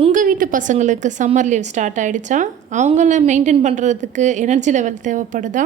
உங்கள் வீட்டு பசங்களுக்கு சம்மர் லீவ் ஸ்டார்ட் ஆகிடுச்சா அவங்கள மெயின்டைன் பண்ணுறதுக்கு எனர்ஜி லெவல் தேவைப்படுதா?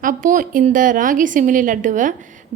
அப்போது இந்த ராகி சிமிலி லட்டுவை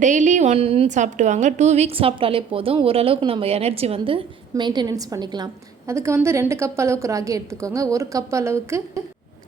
டெய்லி ஒன் சாப்பிடுவாங்க. டூ வீக்ஸ் சாப்பிட்டாலே போதும். ஓரளவுக்கு நம்ம எனர்ஜி வந்து மெயின்டெனன்ஸ் பண்ணிக்கலாம். அதுக்கு வந்து ரெண்டு கப் அளவுக்கு ராகி எடுத்துக்கோங்க. ஒரு கப் அளவுக்கு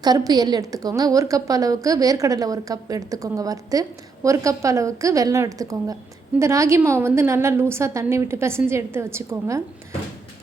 கருப்பு எள் எடுத்துக்கோங்க. ஒரு கப் அளவுக்கு வேர்க்கடலை ஒரு கப் எடுத்துக்கோங்க வறுத்து. ஒரு கப் அளவுக்கு வெல்லம் எடுத்துக்கோங்க. இந்த ராகி மாவு வந்து நல்லா லூஸாக தண்ணி விட்டு பிசைஞ்சு எடுத்து வச்சுக்கோங்க.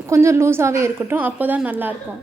கொஞ்சம் லூஸாகவே இருக்கட்டும் அப்போ தான் நல்லாயிருக்கும்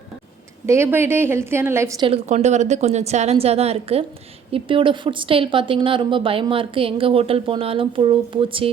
டே பை டே ஹெல்த்தியான லைஃப் ஸ்டைலுக்கு கொண்டு வரது கொஞ்சம் சேலஞ்சாக தான் இருக்குது இப்போயோட ஃபுட் ஸ்டைல் பார்த்திங்கன்னா ரொம்ப பயமாக இருக்குது எங்கே ஹோட்டல் போனாலும் புழு பூச்சி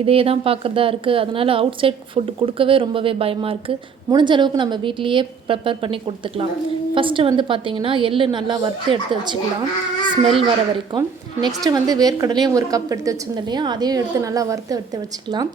இதே தான் பார்க்குறதா இருக்குது அதனால் அவுட் சைட் ஃபுட் கொடுக்கவே ரொம்பவே பயமாக இருக்குது முடிஞ்ச அளவுக்கு நம்ம வீட்லேயே ப்ரிப்பேர் பண்ணி கொடுத்துக்கலாம். ஃபஸ்ட்டு வந்து பார்த்திங்கன்னா எள் நல்லா வறுத்து எடுத்து வச்சுக்கலாம். ஸ்மெல் வர வரைக்கும். நெக்ஸ்ட்டு வந்து வேர்க்கடலையும் ஒரு கப் எடுத்து வச்சுருந்தோம் இல்லையா? அதையும் எடுத்து நல்லா வறுத்து எடுத்து வச்சுக்கலாம்.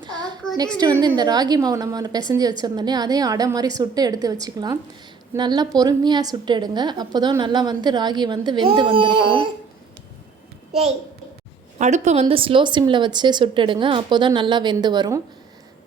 நெக்ஸ்ட்டு வந்து இந்த ராகி மாவு நம்ம பிசைஞ்சு வச்சுருந்தோம் இல்லையா? அதையும் அடை மாதிரி சுட்டு எடுத்து வச்சுக்கலாம். நல்லா பொறுமையாக சுட்டு எடுங்க. அப்போ தான் நல்லா வந்து ராகி வந்து வெந்து வந்திருக்கும். அடுப்பை வந்து ஸ்லோ சிம்மில் வச்சு சுட்டுடுங்க. அப்போ தான் நல்லா வெந்து வரும்.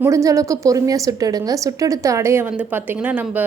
முடிஞ்ச அளவுக்கு பொறுமையாக சுட்டுடுங்க. சுட்டெடுத்த அடையை வந்து பார்த்திங்கன்னா நம்ம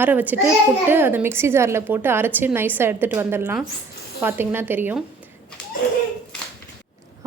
ஆற வச்சுட்டு புட்டு அதை மிக்ஸி ஜாரில் போட்டு அரைச்சி நைஸாக எடுத்துகிட்டு வந்துடலாம். பார்த்திங்கன்னா தெரியும்.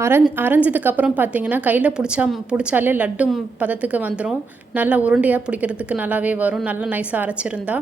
அரைஞ் அரைஞ்சதுக்கப்புறம் பார்த்தீங்கன்னா கையில் பிடிச்சா பிடிச்சாலே லட்டு பதத்துக்கு வந்துடும் நல்லா உருண்டையாக பிடிக்கிறதுக்கு நல்லாவே வரும். நல்லா நைஸாக அரைச்சிருந்தா.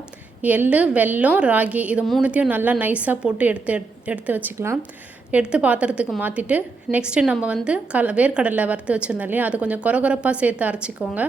எள் வெல்லம் ராகி இது மூணுத்தையும் நல்லா நைஸாக போட்டு எடுத்து எடுத்து வச்சுக்கலாம். எடுத்து பாத்திரத்துக்கு மாற்றிட்டு நெக்ஸ்ட்டு நம்ம வந்து கல வேர்க்கடலை வறுத்து வச்சுருந்தோம் இல்லையா? அது கொஞ்சம் குறகுறப்பாக சேர்த்து அரைச்சிக்கோங்க.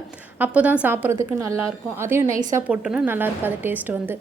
அப்போ தான் சாப்பிட்றதுக்கு நல்லாயிருக்கும். அதையும் நைஸாக போட்டோன்னா நல்லாயிருக்கும் அது டேஸ்ட் வந்து.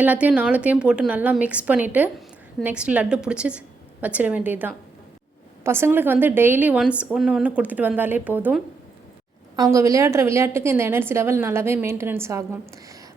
எல்லாத்தையும் நாலுத்தையும் போட்டு நல்லா மிக்ஸ் பண்ணிவிட்டு நெக்ஸ்ட் லட்டு பிடிச்சி வச்சிட வேண்டியது தான் பசங்களுக்கு வந்து டெய்லி ஒன்ஸ் ஒன்று ஒன்று கொடுத்துட்டு வந்தாலே போதும். அவங்க விளையாடுற விளையாட்டுக்கு இந்த எனர்ஜி லெவல் நல்லாவே மெயின்டெனன்ஸ் ஆகும்.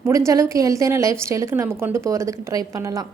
முடிஞ்ச அளவுக்கு ஹெல்த்தியான லைஃப் ஸ்டைலுக்கு நம்ம கொண்டு போகிறதுக்கு ட்ரை பண்ணலாம்.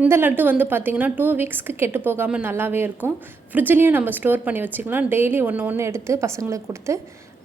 இந்த லட்டு வந்து பார்த்திங்கன்னா டூ வீக்ஸ்க்கு கெட்டு போகாமல் நல்லாவே இருக்கும். ஃப்ரிட்ஜ்லேயும் நம்ம ஸ்டோர் பண்ணி வச்சுக்கலாம். டெய்லி ஒன்று ஒன்று எடுத்து பசங்களுக்கு கொடுத்து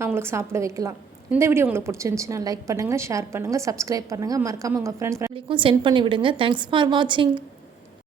அவங்களுக்கு சாப்பிட வைக்கலாம். இந்த வீடியோ உங்களுக்கு பிடிச்சிருந்துச்சின்னா லைக் பண்ணுங்கள் ஷேர் பண்ணுங்கள் சப்ஸ்கிரைப் பண்ணுங்கள் மறக்காமல் உங்கள் ஃப்ரெண்ட் ஃப்ரெண்ட்லிக்கும் சென்ட் பண்ணி விடுங்க. தேங்க்ஸ் ஃபார் வாட்சிங்